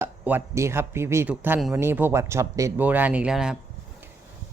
สวัสดีครับพี่ๆทุกท่านวันนี้พบกับช็อตเด็ดโบราณอีกแล้วนะครับ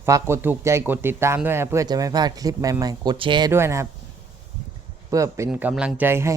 ฝากกดถูกใจกดติดตามด้วยนะเพื่อจะไม่พลาดคลิปใหม่ๆ กดแชร์ด้วยนะครับ เพื่อเป็นกำลังใจให้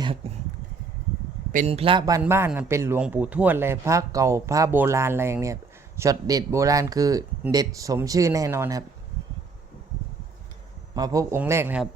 เป็นพระบ้านๆนะเป็นหลวงปู่ทวดเลยพระเก่าพระโบราณอะไรอย่างเนี้ยช็อตเด็ดโบราณคือเด็ดสมชื่อแน่นอนครับ มาพบองค์แรกนะครับ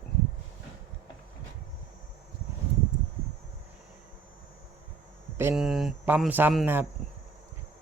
เป็นปั๊มซ้ำนะครับ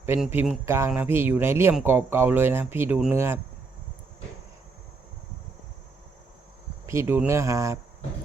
เป็นพิมพ์กลางนะพี่อยู่ในเลี่ยมกรอบเก่าเลยนะพี่ดูเนื้อพี่ดูเนื้อหา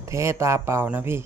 แท้ตาเปล่านะพี่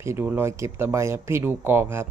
พี่ดูรอยเก็บตะไบครับพี่ดูกรอบครับ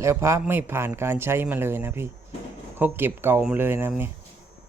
แล้วพระไม่ผ่านการใช้มาเลยนะพี่เขาเก็บเก่ามาเลยนะเนี่ย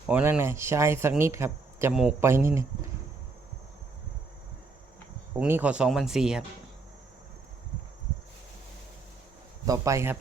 โอ้นั่นไงใช้สักนิดครับจมูกไปนิดนึง องค์นี้ขอสองพันสี่ครับ ต่อไปครับ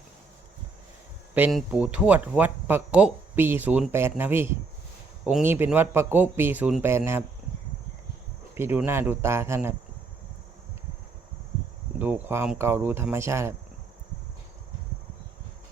เป็นปู่ทวดวัดปะโกะปีศูนย์แปดนะพี่ องค์นี้เป็นวัดปะโกะปีศูนย์แปดนะครับ พี่ดูหน้าดูตาท่านครับ ดูความเก่าดูธรรมชาติครับ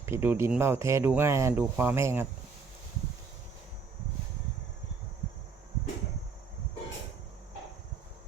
พี่ดูดินเบ้าแท้ดูง่ายนะดูความแห้งครับ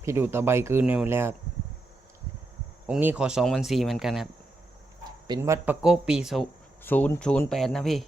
พี่ดูตะไบกืนไปหมดแล้วครับองค์นี้ขอสองพันสี่เหมือนกันครับ เป็นวัดปะโกปีศูนย์ศูนย์แปดนะพี่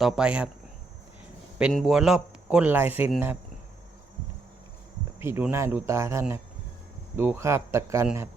ต่อไปครับ เป็นบัวรอบก้นลายเซ็นนะครับ พี่ดูหน้าดูตาท่านนะครับดูคาบตะกันครับ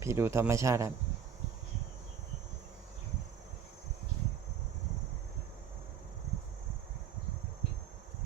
พี่ดูธรรมชาติครับ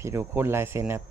พี่ดูโคตรลายเซ็นครับ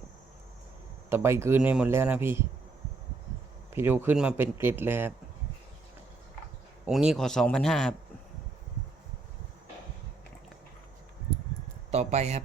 ตะใบกืนไปหมดแล้วนะพี่ พี่ดูขึ้นมาเป็นเกล็ดเลยครับองค์นี้ขอสองพันห้าครับ ต่อไปครับ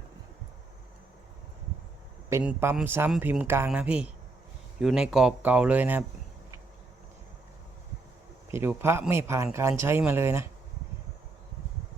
เป็นปั๊มซ้ำพิมพ์กลางนะพี่ อยู่ในกรอบเก่าเลยนะครับ พี่ดูพระไม่ผ่านการใช้มาเลยนะ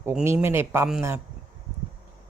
องค์นี้ไม่ได้ปั๊มนะครับ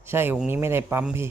ใช่องค์นี้ไม่ได้ปั๊มพี่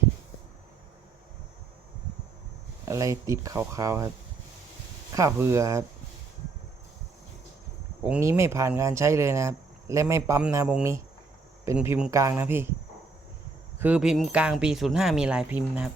อะไรติดขาวๆครับข้าเผื่อครับองนี้ไม่ผ่านการใช้เลยนะครับ และไม่ปั๊มนะองนี้ เป็นพิมพ์กลางนะพี่ คือพิมพ์กลางปีศูนย์ห้ามีหลายพิมพ์นะครับ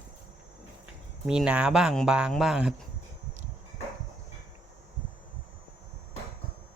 มีหนาบ้างบางบ้างครับ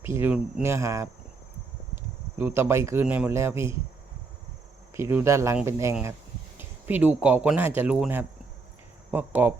พี่ดูเนื้อหา ดูตะไบคืนไปหมดแล้วพี่ พี่ดูด้านหลังเป็นแองครับ พี่ดูกรอบก็น่าจะรู้นะครับ ว่ากรอบ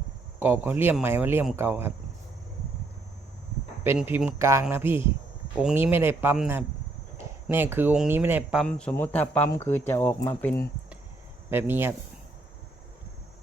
กรอบเขาเลี่ยมไหมว่าเลี่ยมเก่าครับ เป็นพิมพ์กลางนะพี่ องค์นี้ไม่ได้ปั๊มนะครับเนี่ยคือองค์นี้ไม่ได้ปั๊ม สมมุติถ้าปั๊มคือจะออกมาเป็นแบบนี้ครับ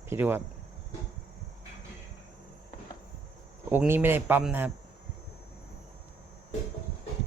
พี่ดูครับ องค์นี้ไม่ได้ปั๊มนะครับ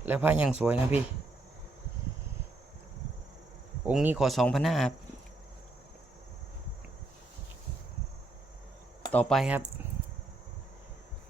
แล้วผ้ายังสวยนะพี่ องค์นี้ขอสองพันห้าครับ ต่อไปครับ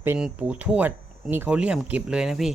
เป็นปู่ทวดนี่เขาเลี่ยมเก็บเลยนะพี่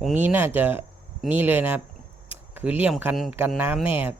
องนี้น่าจะนี่เลยนะครับ คือเลี่ยมคันกันน้ำแน่ครับ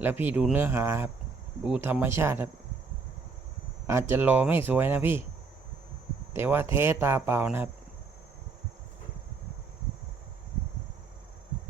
แล้วพี่ดูเนื้อหาครับ ดูธรรมชาติครับ อาจจะรอไม่สวยนะพี่ แต่ว่าแท้ตาเปล่านะครับ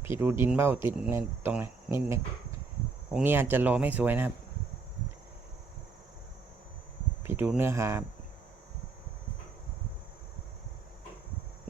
พี่ดูดินเบ้าติดในตรงนั้นนิดนึงองนี้อาจจะรอไม่สวยนะครับ พี่ดูเนื้อหา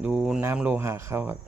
ดูน้ำโลหะเขาครับ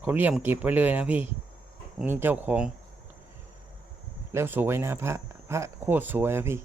เขาเลี่ยมเก็บไว้เลยนะพี่องค์นี้เจ้าของ แล้วสวยนะพระพระโคตรสวยอะพี่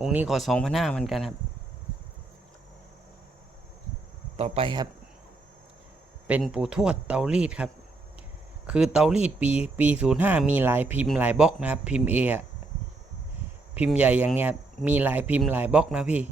องค์นี้ขอสองพันห้าเหมือนกันครับ ต่อไปครับ เป็นปู่ทวดเตารีดครับ คือเตารีดปีปีศูนย์ห้ามีหลายพิมพ์หลายบล็อกนะครับ พิมพ์เอะ พิมพ์ใหญ่อย่างเนี้ยมีหลายพิมพ์หลายบล็อกนะพี่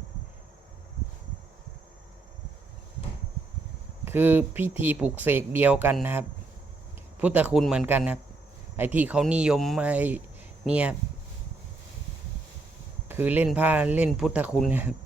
คือพิธีปลุกเสกเดียวกันนะครับ พุทธคุณเหมือนกันนะครับ ไอ้ที่เขานิยมไอ้เนี่ยคือเล่นผ้าเล่นพุทธคุณนะครับ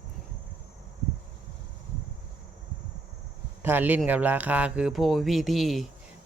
ถ้าเล่นกับราคาคือพวกพี่ที่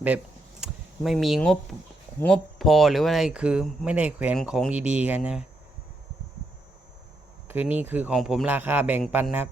แบบไม่มีงบงบพอหรือว่าอะไรคือไม่ได้แขวนของดีๆกันนะ คือนี่คือของผมราคาแบ่งปันนะครับ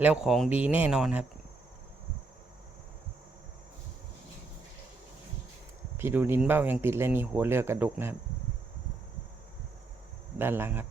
แล้วของดีแน่นอนครับ พี่ดูดินเบ้ายังติดเลยนี่หัวเรือกระดกนะครับ ด้านหลังครับ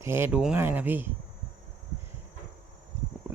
เทดูง่ายนะพี่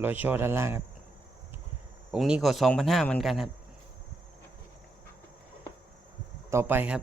รอยช่อด้านล่างครับ องค์นี้ก็สองพันห้าเหมือนกันครับ ต่อไปครับ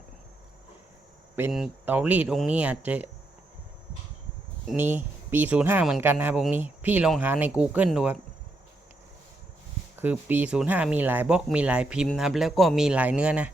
เป็นเตารีดองค์นี้อาจจะ นี่ปีศูนย์ห้าเหมือนกันนะครับองนี้ พี่ลองหาใน Google ดูครับคือปีศูนย์ห้ามีหลายบล็อกมีหลายพิมพ์นะครับ แล้วก็มีหลายเนื้อนะ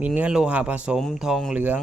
มีเนื้อโลหะผสมทองเหลือง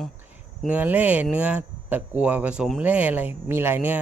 เนื้อแร่เนื้อตะกัวผสมแร่อะไร มีหลายเนื้อ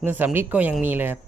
เนื้อสำลิดก็ยังมีเลยครับ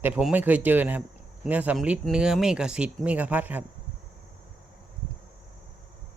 แต่ผมไม่เคยเจอนะครับ เนื้อสำลิดเนื้อเมกะสิทธิ์เมกะพัดครับ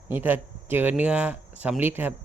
นี่ถ้าเจอเนื้อสำลิดครับ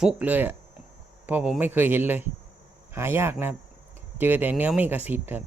ฟุกเลยอะ เพราะผมไม่เคยเห็นเลย หายากนะครับ เจอแต่เนื้อเมกะสิทธิ์ครับ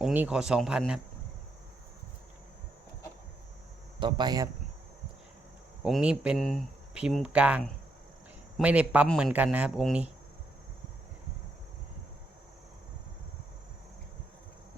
องค์นี้ขอสองพันครับ ต่อไปครับ องค์นี้เป็นพิมพ์กลาง ไม่ได้ปั๊มเหมือนกันนะครับ องค์นี้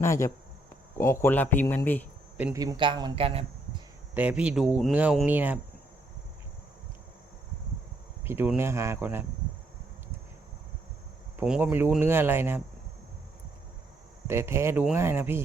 น่าจะโอคนละพิมพ์กันพี่ เป็นพิมพ์กลางเหมือนกันครับ แต่พี่ดูเนื้อองค์นี้นะครับ พี่ดูเนื้อหาก่อนนะครับ ผมก็ไม่รู้เนื้ออะไรนะครับ แต่แท้ดูง่ายนะพี่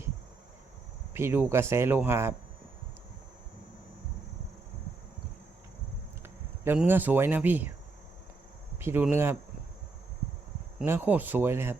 พี่ดูกระแสโลหะแล้วเนื้อสวยนะพี่ พี่ดูเนื้อ เนื้อโคตรสวยเลยครับ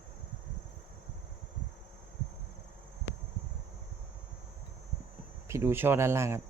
พี่ดูช่อด้านล่างครับ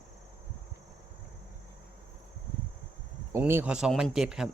นี้ขอสองพันเจ็ดครับ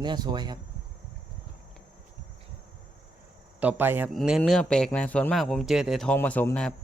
เนื้อสวยครับ ต่อไปครับเนื้อเนื้อแปลกนะ ส่วนมากผมเจอแต่ทองผสมนะครับ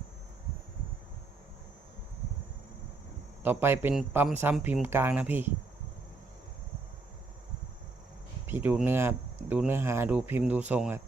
ต่อไปเป็นปั๊มซ้ำพิมพ์กลางนะพี่ พี่ดูเนื้อดูเนื้อหาดูพิมพ์ดูทรงครับ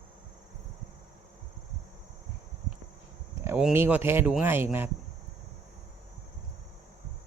วงนี้ก็แท้ดูง่ายอีกนะครับ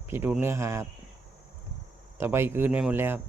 พี่ดูเนื้อหาครับ ตะใบกืนไปหมดแล้วครับ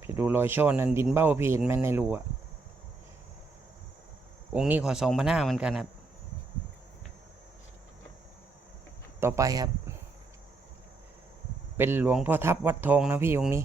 พี่ดูรอยช่อนั้นดินเบ้าพี่เห็นไหมในรูอะองค์นี้ขอสองพันห้าเหมือนกันครับ ต่อไปครับ เป็นหลวงพ่อทับวัดทองนะพี่องค์นี้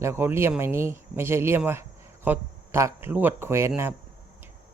แล้วเขาเลี่ยมไอ้นี้ ไม่ใช่เลี่ยมวะเขาถักลวดแขวนนะครับ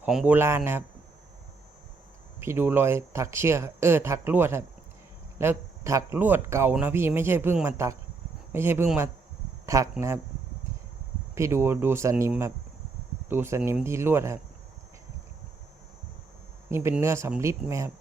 ของโบราณนะครับ พี่ดูรอยถักเชือกเออถักลวดครับ แล้ว ถักลวดเก่านะพี่ไม่ใช่เพิ่งมาตัก ไม่ใช่เพิ่งมาถักนะครับ พี่ดูดูสนิมครับดูสนิมที่ลวดครับ นี่เป็นเนื้อสำลิดไหมครับ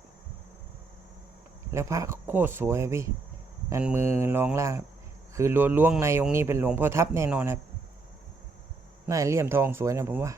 แล้วผ้าโคตรสวยพี่นั่นมือรองล่างครับคือล้วล้วงในองค์นี้เป็นหลวงพ่อทับแน่นอนครับน่าเลี่ยมทองสวยนะผมว่า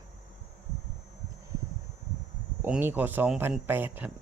องค์นี้ขอสองพันแปดครับ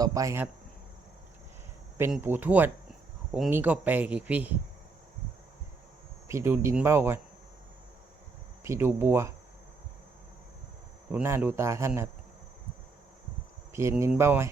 ต่อไปครับ เป็นปู่ทวด องค์นี้ก็แปลกอีกพี่ พี่ดูดินเบ้าก่อนพี่ดูบัว ดูหน้าดูตาท่านครับพี่เห็นดินเบ้าไหม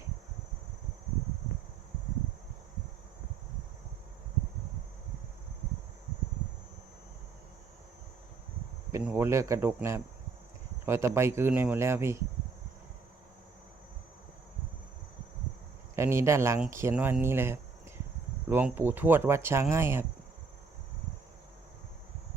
เป็นหัวเลือกกระดกนะครับรอยตะไบกืนไปหมดแล้วพี่ แล้วนี้ด้านหลังเขียนว่านี้เลยครับหลวงปู่ทวดวัดช้างให้ครับ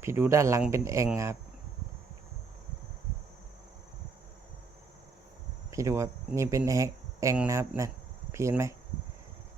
พี่ดูด้านหลังเป็นแอ่งครับ พี่ดูครับนี่เป็นแอ่งแองนะครับนั่นพี่เห็นไหม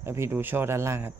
แล้วพี่ดูช่อด้านล่างครับ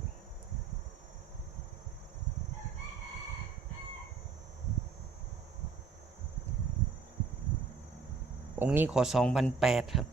องค์นี้ขอสองพันแปดครับ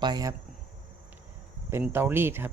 ไปครับ เป็นเตารีดครับ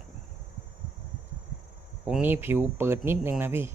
องนี้ผิวเปิดนิดนึงนะพี่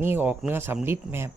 นี่ออกเนื้อสำลิดไหมครับ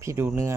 พี่ดูเนื้อ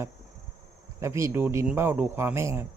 แล้วพี่ดูดินเบ้าดูความแห้งครับ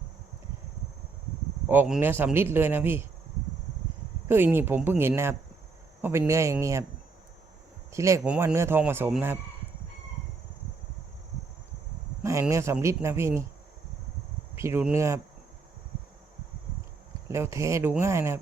ออกเนื้อสำลิดเลยนะพี่เฮ้ยนี่ผมเพิ่งเห็นนะครับว่าเป็นเนื้ออย่างนี้ครับ ที่แรกผมว่าเนื้อทองผสมนะครับน่าเนื้อสำลิดนะพี่นี่ พี่ดูเนื้อครับ แล้วแท้ดูง่ายนะครับ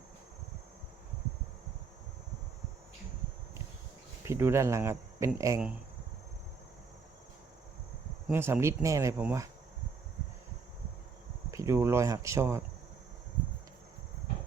พี่ดูด้านหลังครับ เป็นแองเนื้อสำลิดแน่เลยผมว่า พี่ดูรอยหักชอด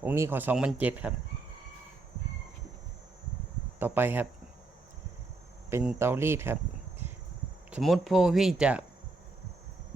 องค์นี้ขอสองพันเจ็ดครับ ต่อไปครับ เป็นเตารีดครับ สมมติพวกพี่จะ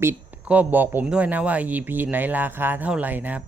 ปิดก็บอกผมด้วยนะว่า EP ไหนราคาเท่าไหร่นะครับ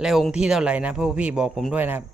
และองค์ที่เท่าไหร่นะพวกพี่บอกผมด้วยนะครับ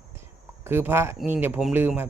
คือพระนี่เดี๋ยวผมลืมครับ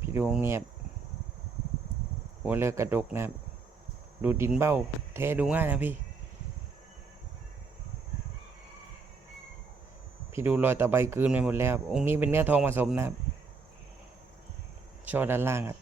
พี่ดวงเนียบหัวเรือกกระดกนะครับ ดูดินเบ้าเทดูง่ายนะพี่ พี่ดูรอยตะไบกืนไปหมดแล้วครับองค์นี้เป็นเนื้อทองผสมนะครับช่อด้านล่างครับ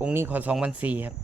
องค์นี้ขอสองพันสี่ครับ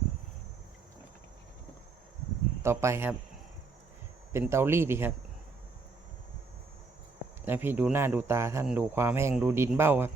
ต่อไปครับ เป็นเตารีดดีครับแล้วพี่ดูหน้าดูตาท่านดูความแห้งดูดินเบ้าครับ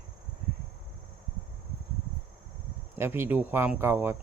แล้วพี่ดูความเก่าครับ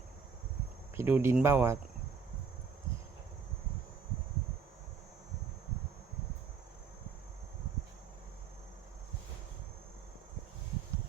พี่ดูดินเบ้าครับ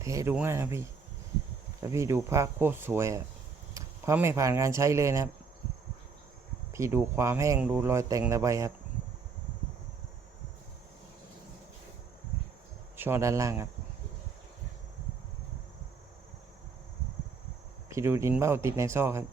เทดูง่ายนะพี่แล้วพี่ดูผ้าโคตรสวยอะผ้าไม่ผ่านการใช้เลยนะครับ พี่ดูความแห้งดูรอยแต่งตะไบครับ ช่อด้านล่างครับ พี่ดูดินเบ้าติดในซอกครับ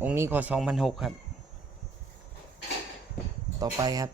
องค์นี้ขอสองพันหกครับ ต่อไปครับ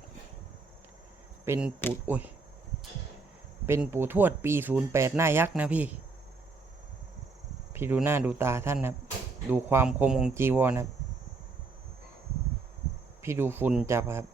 เป็นปูดโอ้ย เป็นปู่ทวดปีศูนย์แปดหน้ายักษ์นะพี่ พี่ดูหน้าดูตาท่านนะครับ ดูความคมองจีวรนะครับ พี่ดูฝุ่นจับครับ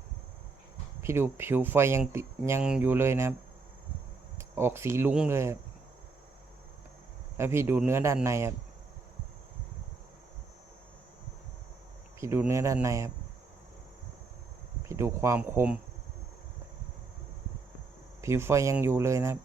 พี่ดูผิวไฟยังติยังอยู่เลยนะครับ ออกสีลุ้งเลยครับ แล้วพี่ดูเนื้อด้านในครับ พี่ดูเนื้อด้านในครับ พี่ดูความคม ผิวไฟยังอยู่เลยนะครับ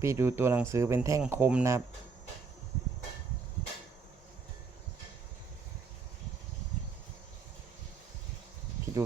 พี่ดูตัวหนังสือเป็นแท่งคมนะครับ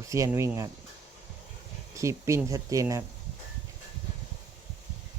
เซียนวิ่งครับขีดปิ้นชัดเจนนะครับ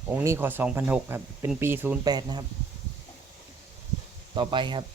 องค์นี้ขอสองพันหกครับ เป็นปีศูนย์แปดนะครับ ต่อไปครับ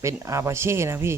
เป็นอาบาเช่นะพี่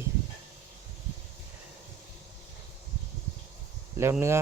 แล้วเนื้อ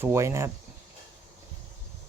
สวยนะครับ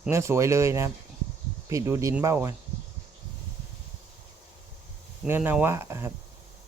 เนื้อสวยเลยนะครับ พี่ดูดินเบ้ากัน เนื้อนาวะครับ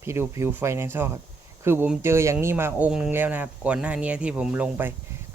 พี่ดูผิวไฟในซอกครับ คือผมเจออย่างนี้มาองค์หนึ่งแล้วนะครับ ก่อนหน้านี้ที่ผมลงไป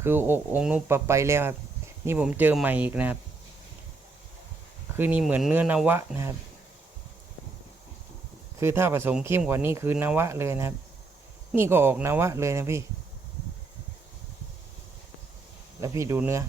คือองค์นู้นปไปแล้วครับ นี่ผมเจอใหม่อีกนะครับ คือนี่เหมือนเนื้อนวะนะครับ คือถ้าผสมเข้มกว่านี้คือนาวะเลยนะครับ นี่ก็ออกนาวะเลยนะพี่ แล้วพี่ดูเนื้อ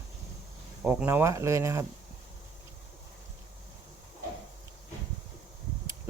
ออกนวะเลยนะครับ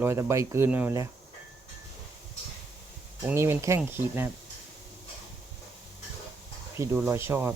รอยตะไบกืนไปหมดแล้ว ตรงนี้เป็นแข้งขีดนะครับ พี่ดูรอยชอบ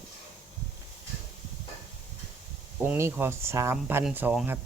องค์นี้ขอสามพันสองครับ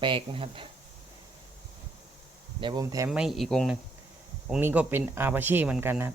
แปลกนะครับ เดี๋ยวผมแถมไม่อีกองหนึ่งองค์นี้ก็เป็นอาบาชีเหมือนกันนะครับ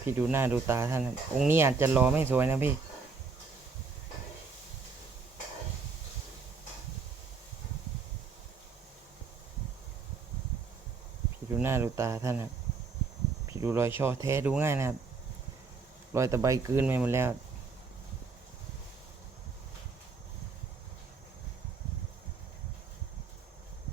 พี่ดูหน้าดูตาท่านครับองค์นี้อาจจะรอไม่สวยนะพี่ พี่ดูหน้าดู ตาท่านครับพี่ดูรอยช่อแท้ดูง่ายนะครับ รอยตะไบกลืนไปหมดแล้ว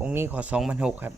องค์นี้ขอสองพันหกครับ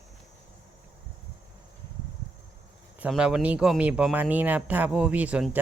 สำหรับวันนี้ก็มีประมาณนี้นะครับ ถ้าพวกพี่สนใจ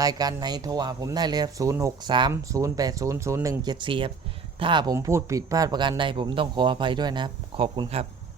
รายการไหนโทรหาผมได้เลยครับ 0 6 3 0 8 0 0 1 7 4ครับ ถ้าผมพูดผิดพลาดประการใดผมต้องขออภัยด้วยนะครับ ขอบคุณครับ